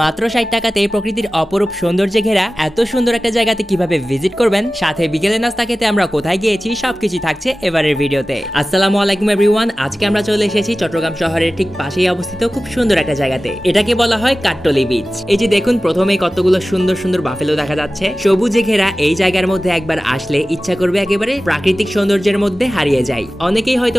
মাত্র ষাট টাকাতে প্রকৃতির অপরূপ সৌন্দর্যে ঘেরা এত সুন্দর একটা জায়গাতে কীভাবে ভিজিট করবেন? সাথে বিকেলে নাস্তা খেতে আমরা কোথায় গিয়েছি সবকিছু থাকছে এবারের ভিডিওতে। আসসালামু আলাইকুম এভরিওয়ান আজকে আমরা চলে এসেছি চট্টগ্রাম শহরের ঠিক পাশেই অবস্থিত খুব সুন্দর একটা জায়গাতে। এটাকে বলা হয় কাট্টলি বিচ এই যে দেখুন প্রথমে কতগুলো সুন্দর সুন্দর বাফেলো দেখা যাচ্ছে। সবুজে ঘেরা এই জায়গার মধ্যে একবার আসলে ইচ্ছা করবে একেবারে প্রাকৃতিক সৌন্দর্যের মধ্যে হারিয়ে যায়। অনেকেই হয়তো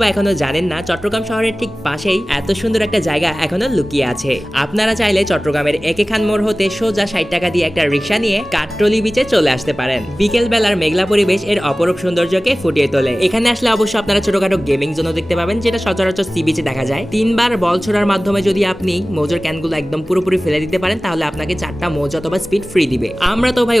বা এখনও জানেন না, চট্টগ্রাম শহরের ঠিক পাশেই এত সুন্দর একটা জায়গা এখনও লুকিয়ে আছে। আপনারা চাইলে চট্টগ্রামের একে খান মোড় হতে সোজা ষাট টাকা দিয়ে একটা রিক্সা নিয়ে কাট্টলি বিচে চলে আসতে পারেন। বিকেল বেলার মেঘলা পরিবেশ এর অপরূপ সৌন্দর্যকে ফুটিয়ে তোলে। এখানে আসলে অবশ্য আপনারা ছোটখাটো গেমিং জোনও দেখতে পাবেন, যেটা সচরাচর সি বিচে দেখা যায়। তিনবার বল ছোড়ার মাধ্যমে যদি আপনি মোজোর ক্যানগুলো একদম পুরোপুরি ফেলে দিতে পারেন, তাহলে আপনাকে চারটা মোজ অথবা স্পিড ফ্রি দিবে। আমরা তো ভাই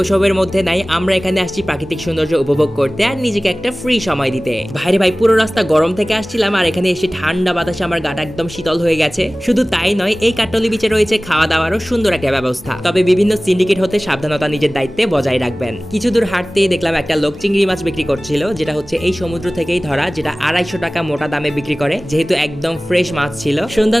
ওসবের মধ্যে নাই, আমরা এখানে আসছি প্রাকৃতিক সৌন্দর্য উপভোগ করতে আর নিজেকে একটা ফ্রি সময় দিতে। ভাইরে ভাই, পুরো রাস্তা গরম থেকে আসছিলাম আর এখানে এসে ঠান্ডা বাতাসে আমার গাটা একদম শীতল হয়ে গেছে। শুধু তাই নয়, এই কাটলি বিচে রয়েছে খাওয়া দাওয়ারও সুন্দর একটা ব্যবস্থা। তবে বিভিন্ন সিন্ডিকেট হতে সাবধানতা নিজের দায়িত্বে বজায় রাখবেন। কিছু দূর হাঁটতেই দেখলাম একটা লোক চিংড়ি মাছ বিক্রি করছিল, যেটা হচ্ছে এই সমুদ্র থেকেই ধরা, যেটা আড়াইশো টাকা মোটা দামে বিক্রি করে, যেহেতু একদম ফ্রেশ মাছ ছিল। সন্ধ্যা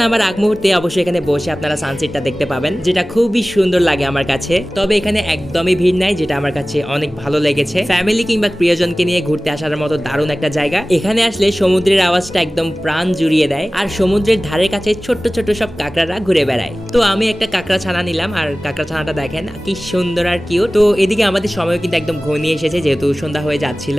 নামার আগ মুহূর্তে অবশ্যই এখানে বসে আপনারা সানসেটটা দেখতে পাবেন, যেটা খুবই সুন্দর লাগে আমার কাছে। তবে এখানে একদমই ভিড় নাই, যেটা আমার কাছে অনেক ভালো লেগেছে। ফ্যামিলি কিংবা প্রিয়জনকে নিয়ে ঘুরতে আসার মতো দারুণ একটা জায়গা। এখানে আসলে সমুদ্রের আওয়াজটা একদম প্রাণ জুড়িয়ে দেয়, আর সমুদ্রের ধারের কাছে ছোট্ট ছোট্ট সব কাঁকড়ারা ঘুরে বেড়ায়। তো আমি একটা কাঁকড়া ছানা নিলাম, আর কাঁকড়া ছানাটা দেখেন, কি সুন্দর আর কিউট তো এদিকে আমাদের সময় কিন্তু একদম ঘনিয়ে এসেছে, যেহেতু সন্ধ্যা হয়ে যাচ্ছিল।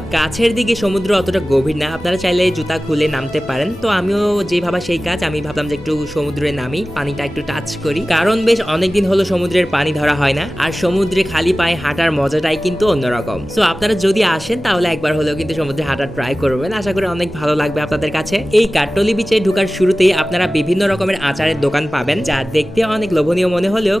কাছের দিকে সমুদ্র অতটা গভীর না, আপনারা চাইলে জুতা খুলে নামতে পারেন। তো আমিও যে ভাবা সেই কাজ, আমি ভাবলাম যে একটু সমুদ্রে নামি, পানিটা একটু টাচ করি। কারণ বেশ অনেকদিন হলো সমুদ্রের পানি ধরা হয় না, আর সমুদ্রে খালি পায়ে হাঁটার মজাটাই কিন্তু অন্যরকম। সো আপনারা যদি আসেন, তাহলে একবার হলেও কিন্তু সমুদ্রে হাঁটার ট্রাই করবেন। আশা করি অনেক ভালো লাগবে আপনাদের কাছে। এই কাট্টলি বিচে ঢুকার শুরুতেই আপনারা বিভিন্ন রকমের আচারের দোকান পাবেন, যা দেখতে অনেক লোভনীয় মনে হলেও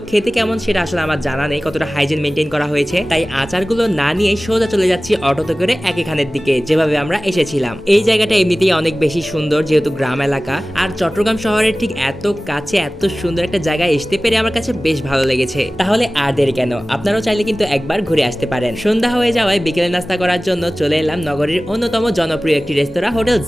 খেতে কেমন সেটা আসলে আমার জানা নেই, কতটা হাইজিন মেনটেন করা হয়েছে। তাই আচারগুলো না নিয়ে সোজা চলে যাচ্ছি অটোতে করে একেখানের দিকে, যেভাবে আমরা এসেছিলাম। এই জায়গাটা এমনিতেই অনেক বেশি সুন্দর, যেহেতু গ্রাম এলাকা। আর চট্টগ্রাম শহরের ঠিক এত কাছে, এত সুন্দর একটা জায়গায় আসতে পেরে আমার কাছে বেশ ভালো লেগেছে। তাহলে আর দেরি কেন? আপনারাও চাইলে কিন্তু একবার ঘুরে আসতে পারেন। সন্ধ্যা হয়ে যাওয়ায় বিকেলে নাস্তা করার জন্য চলে এলাম নগরীর অন্যতম জনপ্রিয় একটি রেস্তোরাঁ, হোটেল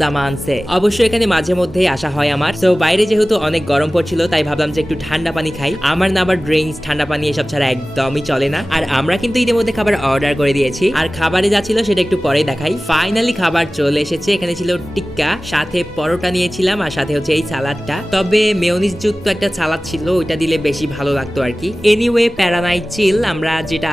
জামানসে। অবশ্যই এখানে মাঝে মধ্যেই আসা হয় আমার। তো বাইরে যেহেতু অনেক গরম পড়ছিল, তাই ভাবলাম যে একটু ঠান্ডা পানি খাই। আমার না আবার ড্রিঙ্কস ঠান্ডা পানি এসব ছাড়া একদমই চলে না। আর আমরা কিন্তু ইতিমধ্যে খাবার অর্ডার করে দিয়েছি। আর খাবারে যা ছিল সেটা একটু পরে দেখাই। ফাইনালি খাবার চলে এসেছে। এখানে ছিল টিক্কা, সাথে পরোটা নিয়েছিলাম, আর সাথে হচ্ছে এই সালাদটা। তবে মেয়নিজ যুক্ত একটা সালাদ ছিল, ওইটা দিলে বেশি ভালো লাগতো আর কি। এনিওয়ে প্যারানাই চিল আমরা যেটা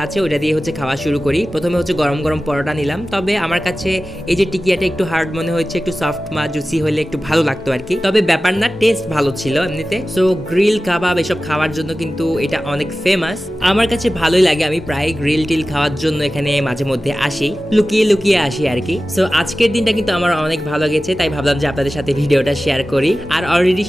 আছে ওইটা দিয়ে হচ্ছে খাওয়া শুরু করি। প্রথমে হচ্ছে গরম গরম পরোটা নিলাম। তবে আমার কাছে এই যে টিকিয়াটা একটু হার্ড মনে হচ্ছে একটু সফট মা জুসি হলে একটু ভালো লাগতো আর কি। তবে ব্যাপার না টেস্ট ভালো ছিল এমনিতে। সো গ্রিল কাবাব এসব খাওয়ার জন্য কিন্তু এটা অনেক ফেমাস আমার কাছে ভালোই লাগে, আমি প্রায় গ্রিল টিল খাওয়ার জন্য এখানে মাঝে মধ্যে আসি, লুকিয়ে লুকিয়ে আসি আর কি। সো আজকের দিনটা কিন্তু আমার অনেক ভালো গেছে, তাই ভাবলাম যে আপনাদের সাথে ভিডিওটা শেয়ার করি। আর অলরেডি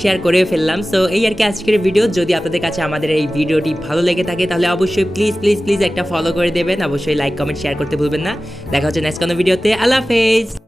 শেয়ার করে ফেললাম। সো এই আর কি আজকের ভিডিও যদি আপনাদের কাছে আমাদের এই ভিডিওটি ভালো লেগে থাকে, তাহলে অবশ্যই প্লিজ প্লিজ প্লিজ একটা ফলো করে দেবেন। অবশ্যই লাইক কমেন্ট শেয়ার করতে ভুলবেন না। দেখা হচ্ছে নেক্সট কোনো ভিডিওতে আল্লাহ হাফেজ!